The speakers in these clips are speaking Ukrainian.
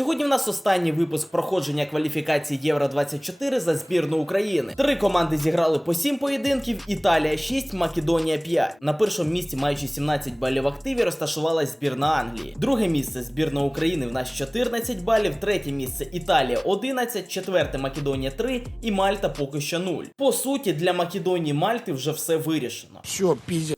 Сьогодні в нас останній випуск проходження кваліфікації Євро 24 за збірну України. Три команди зіграли по 7 поєдинків: Італія 6, Македонія 5. На першому місці, маючи 17 балів в активі, розташувалась збірна Англії. Друге місце збірна України в нас 14 балів. Третє місце Італія 11, четверте Македонія 3 і Мальта поки що 0. По суті, для Македонії Мальти вже все вирішено. Все, пиздец.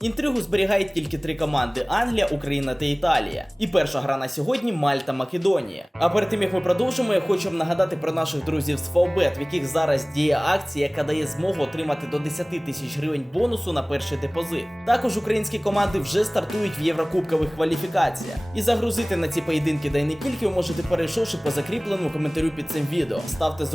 Інтригу зберігають тільки три команди: Англія, Україна та Італія. І перша гра на сьогодні Мальта Македонія. А перед тим як ми продовжимо, я хочу вам нагадати про наших друзів з Фавбет, в яких зараз діє акція, яка дає змогу отримати до 10 тисяч гривень бонусу на перший депозит. Також українські команди вже стартують в єврокубкових кваліфікаціях. І загрузити на ці поєдинки да й не тільки ви можете перейшовши по закріпленому коментарю під цим відео. Ставте з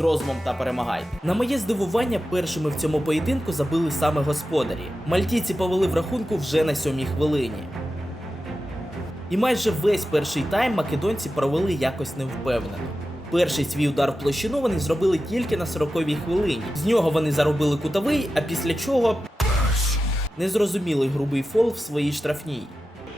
розумом та перемагайте. На моє здивування, першими в цьому поєдинку забили саме господарі. Мальтійці повели в рахунку вже на сьомій хвилині. І майже весь перший тайм македонці провели якось невпевнено. Перший свій удар в площину вони зробили тільки на 40-й хвилині. З нього вони заробили кутовий, а після чого незрозумілий грубий фол в своїй штрафній.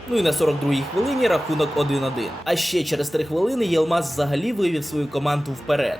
Ну і на 42-й хвилині рахунок 1-1. А ще через 3 хвилини Єлмаз взагалі вивів свою команду вперед.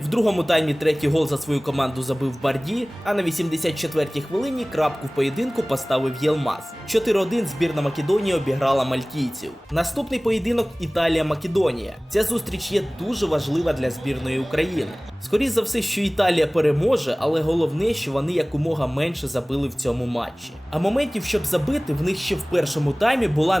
В другому таймі третій гол за свою команду забив Барді, а на 84-й хвилині крапку в поєдинку поставив Єлмаз. 4-1 збірна Македонії обіграла мальтійців. Наступний поєдинок Італія-Македонія. Ця зустріч є дуже важлива для збірної України. Скоріше за все, що Італія переможе, але головне, що вони якомога менше забили в цьому матчі. А моментів, щоб забити, в них ще в першому таймі була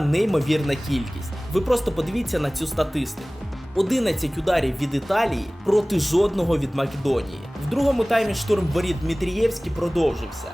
неймовірна кількість. Ви просто подивіться на цю статистику. 11 ударів від Італії проти жодного від Македонії. В другому таймі штурм воріт Дмитрієвський продовжився.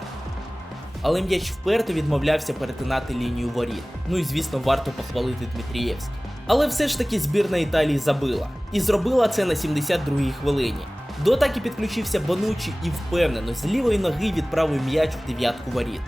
Але м'яч вперто відмовлявся перетинати лінію воріт. Ну і звісно, варто похвалити Дмитрієвський. Але все ж таки збірна Італії забила. І зробила це на 72-й хвилині. До атаки підключився Банучі і впевнено з лівої ноги відправив м'яч в дев'ятку воріт.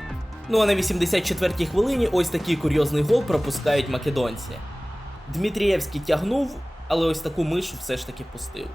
Ну а на 84-й хвилині ось такий курйозний гол пропускають македонці. Дмитрієвський тягнув, але ось таку мишу все ж таки пустив.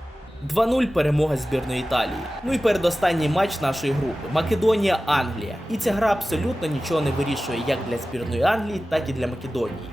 2-0 перемога збірної Італії. Ну і передостанній матч нашої групи Македонія-Англія. І ця гра абсолютно нічого не вирішує як для збірної Англії, так і для Македонії.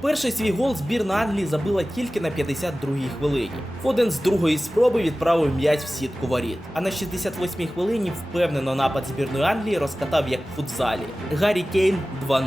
Перший свій гол збірна Англії забила тільки на 52-й хвилині. Фоден з другої спроби відправив м'яч в сітку воріт. А на 68-й хвилині впевнено напад збірної Англії розкатав як в футзалі. Гаррі Кейн 2-0.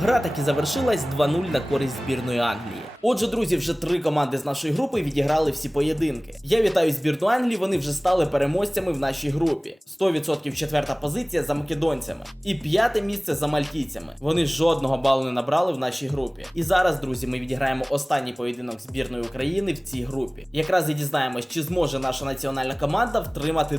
Гра таки завершилась 2-0 на користь збірної Англії. Отже, друзі, вже три команди з нашої групи відіграли всі поєдинки. Я вітаю збірну Англії, вони вже стали переможцями в нашій групі. 100% четверта позиція за македонцями. І п'яте місце за мальтійцями. Вони жодного балу не набрали в нашій групі. І зараз, друзі, ми відіграємо останній поєдинок збірної України в цій групі. Якраз і дізнаємось, чи зможе наша національна команда втримати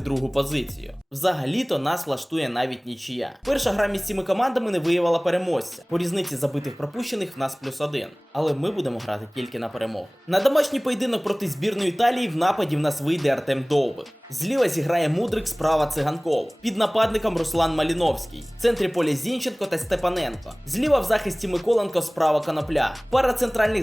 другу позицію. Взагалі-то нас влаштує навіть нічия. Перша гра між цими командами не виявила переможця. По різниці забитих пропущених в нас плюс один. Але ми будемо грати тільки на перемогу. На домашній поєдинок проти збірної Італії в нападі в нас вийде Артем Довбик. Зліва зіграє Мудрик, справа Циганков. Під нападником Руслан Маліновський. В центрі поля Зінченко та Степаненко. Зліва в захисті Миколенко, справа Конопля. Пара центральних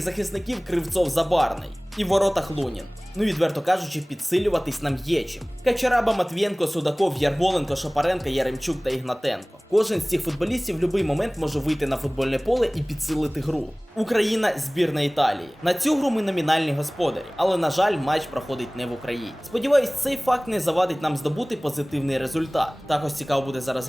захисників Кривцов Забарний. І в воротах Лунін. Ну, відверто кажучи, підсилюватись нам є чим. Качараба, Матвієнко, Судаков, Ярмоленко, Шапаренко, Яремчук та Ігнатенко. Кожен з цих футболістів в будь-який момент може вийти на футбольне поле і підсилити гру. Україна збірна Італії. На цю гру ми номінальні господарі, але на жаль, матч проходить не в Україні. Сподіваюсь, цей факт не завадить нам здобути позитивний результат. Також цікаво буде зараз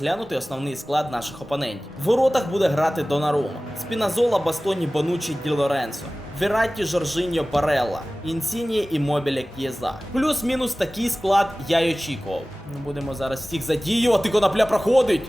глянути основний склад наших опонентів. В воротах буде грати Донарума, Спіназола, Бастоні, Бонучі, Ді Лоренцо. Вератті, Жоржиньо, Барелла, Інсіні і Мобіля К'єза. Плюс-мінус такий склад я й очікував. Ну, будемо зараз всіх задіювати, конопля проходить.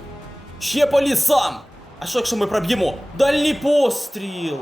Ще по лісам! А що якщо ми проб'ємо? Дальній постріл!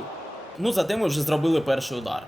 Ну, зате ми вже зробили перший удар.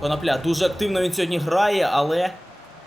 Конопля дуже активно він сьогодні грає, але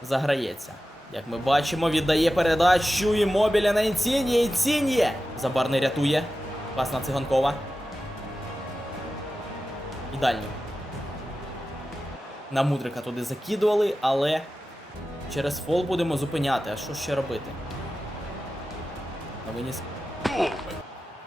заграється. Як ми бачимо, віддає передачу і мобіля на Інсіні, Інсіні! Забарний рятує. Пас на циганкова. І дальній. На мудрика туди закидували, але через фол будемо зупиняти. А що ще робити? На виніс.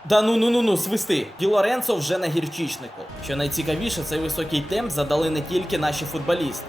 Да ну ну ну ну свисти. Ді Лоренцо вже на гірчичнику. Що найцікавіше, цей високий темп задали не тільки наші футболісти.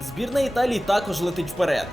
Збірна Італії також летить вперед.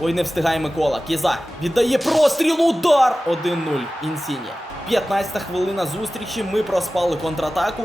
Ой, не встигає Микола. Кіза віддає простріл удар! 1-0. Інсіні. 15 хвилина зустрічі. Ми проспали контратаку.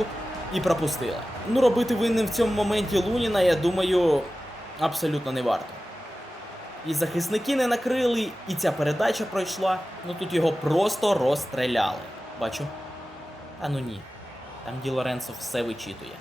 і пропустили. Ну, робити винним в цьому моменті Луніна, я думаю, абсолютно не варто. І захисники не накрили, і ця передача пройшла. Ну тут його просто розстріляли. Бачу. А ну ні. Там Ді Лоренцо все вичитує.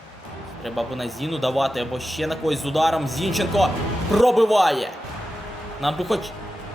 Треба або на Зіну давати, або ще на когось з ударом. Зінченко пробиває. Нам би хоч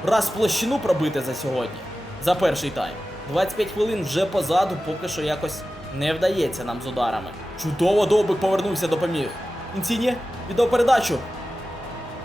раз площину пробити за сьогодні. За перший тайм. 25 хвилин вже позаду, поки що якось не вдається нам з ударами. Чудово Довбик повернувся, допоміг. Інсіні, віддав передачу.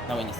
На виніс.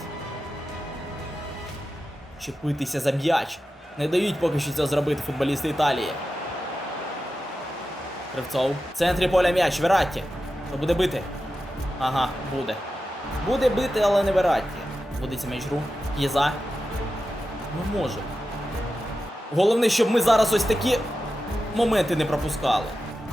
Чепитися за м'яч. Не дають поки що це зробити футболісти Італії. Кривцов. В центрі поля м'яч, Вератті. Хто буде бити? Ага, буде. Буде бити, але не Вератті. Будеться м'яч гру. Єза. Ну може. Головне, щоб ми зараз ось такі моменти не пропускали.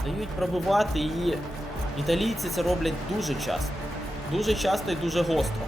Дають пробивати і італійці це роблять дуже часто. Дуже часто і дуже гостро.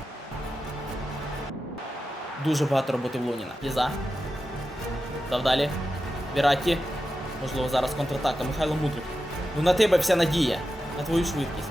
Дуже багато роботи в Луніна. Єза. Дав далі. Віратті. Можливо, зараз контратака. Михайло Мудрик. Ну на тебе вся надія. На твою швидкість.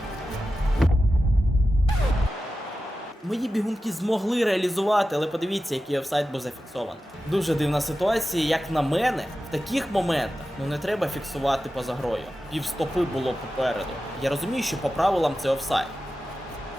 Мої бігунки змогли реалізувати, але подивіться, який офсайд був зафіксований. Дуже дивна ситуація, як на мене, в таких моментах ну не треба фіксувати поза грою. Півстопи було попереду. Я розумію, що по правилам це офсайд.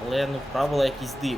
Але ну правила якісь дивні.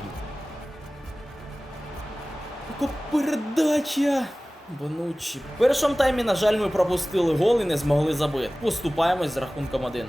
Яка передача! Бонучі. В першому таймі, на жаль, ми пропустили гол і не змогли забити. Поступаємось з рахунком 1-0.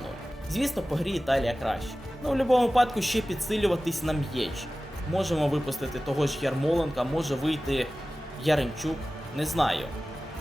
Звісно, по грі Італія краще. Ну, в будь-якому випадку ще підсилюватись на м'єч. Можемо випустити того ж Ярмоленка, може вийти Яремчук. Не знаю,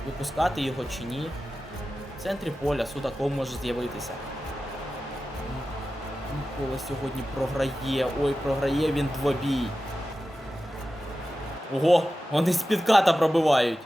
випускати його чи ні. В центрі поля Судаков може з'явитися. Микола сьогодні програє. Ой, програє він двобій. Ого, вони з підката пробивають.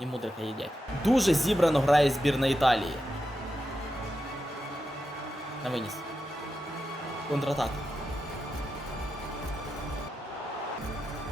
І мудрика їдять. Дуже зібрано грає збірна Італії. На виніс. Контратак.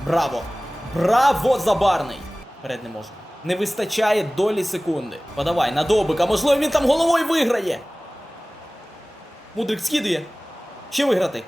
Браво! Браво, Забарний! Вперед не можу. Не вистачає долі секунди. Подавай на Добика. Можливо, він там головою виграє. Мудрик скидує. Ще виграти.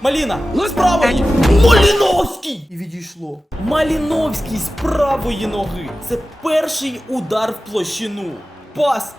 Маліна! З правої! Маліновський! І відійшло. Маліновський з правої ноги. Це перший удар в площину. Пас!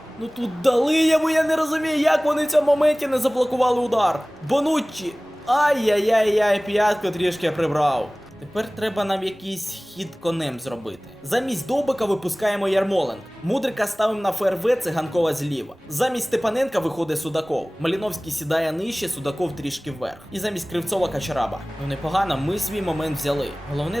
Ну тут дали йому, я не розумію, як вони в цьому моменті не заблокували удар. Бонуччі! Ай-яй-яй-яй, п'ятку трішки прибрав. Тепер треба нам якийсь хід конем зробити. Замість Довбика випускаємо Ярмоленк. Мудрика ставимо на ФРВ, циганкова зліва. Замість Степаненка виходить Судаков. Маліновський сідає нижче, Судаков трішки вверх. І замість Кривцова Качараба. Ну непогано, ми свій момент взяли. Головне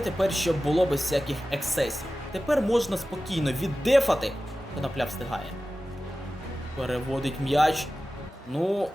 тепер, щоб було без всяких ексцесів. Тепер можна спокійно віддефати. Конопля встигає. Переводить м'яч. Ну,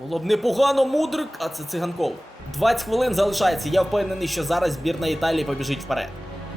було б непогано мудрик, а це циганков. 20 хвилин залишається. Я впевнений, що зараз збірна Італії побіжить вперед.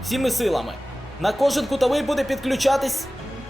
Всіми силами. На кожен кутовий буде підключатись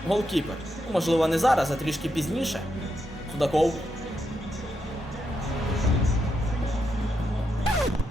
голкіпер. Ну, можливо, не зараз, а трішки пізніше. Судаков.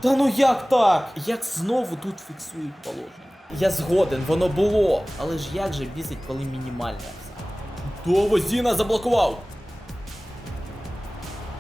Та ну як так? Як знову тут фіксують положення? Я згоден, воно було. Але ж як же бісить, коли мінімальне. Довго Зіна заблокував.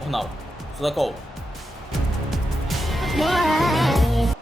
Погнав. Судаков.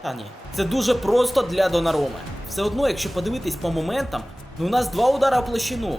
Та ні. Це дуже просто для Донаруми. Все одно, якщо подивитись по моментам, ну у нас два удара в площину.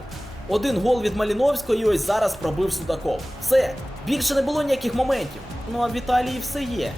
Один гол від Маліновського і ось зараз пробив Судаков. Все, більше не було ніяких моментів. Ну а в Італії все є.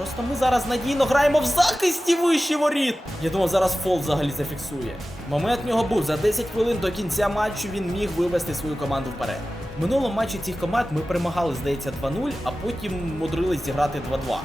Просто ми зараз надійно граємо в захисті вище воріт. Я думав, зараз фол взагалі зафіксує. Момент нього був за 10 хвилин до кінця матчу він міг вивести свою команду вперед. В минулому матчі цих команд ми перемагали, здається, 2-0, а потім мудрились зіграти 2-2.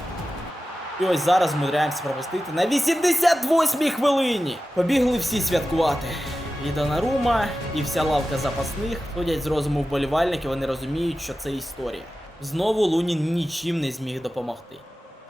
І ось зараз мудряємося пропустити на 88-й хвилині. Побігли всі святкувати. І Донарума, і вся лавка запасних ходять з розуму вболівальники, вони розуміють, що це історія. Знову Лунін нічим не зміг допомогти.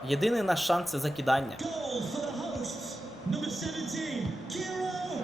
Єдиний наш шанс це закидання. Goal for the hosts, number 17, Kiro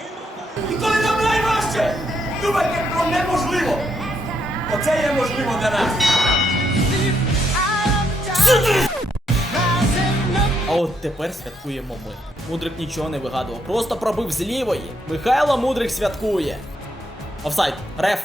Immobile. І коли нам найважче, думайте про неможливо. Оце є можливо для нас. А от тепер святкуємо ми. Мудрик нічого не вигадував, просто пробив з лівої. Михайло Мудрик святкує. Офсайд, реф.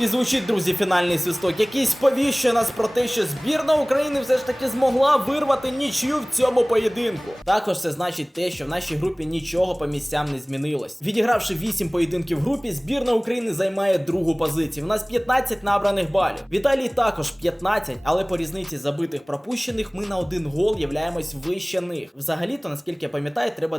І звучить, друзі, фінальний свисток, який сповіщує нас про те, що збірна України все ж таки змогла вирвати нічю в цьому поєдинку. Також це значить те, що в нашій групі нічого по місцям не змінилось. Відігравши 8 поєдинків в групі, збірна України займає другу позицію. У нас 15 набраних балів. В Італії також 15, але по різниці забитих пропущених ми на один гол являємось вище них. Взагалі-то, наскільки я пам'ятаю, треба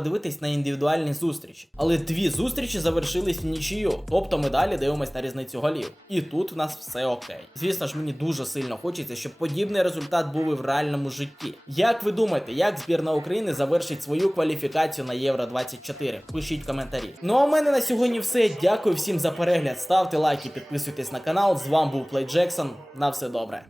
дивитись на індивідуальні зустрічі. Але дві зустрічі завершились в нічию. Тобто ми далі дивимось на різницю голів. І тут в нас все окей. Звісно ж, мені дуже сильно хочеться, щоб подібний результат був і в реальному житті. Як ви думаєте, як збірна України завершить свою кваліфікацію на Євро 24? Пишіть коментарі. Ну а в мене на сьогодні все. Дякую всім за перегляд. Ставте лайки, підписуйтесь на канал. З вами був Плей Джексон. На все добре.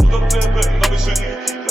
До тебе на веселі,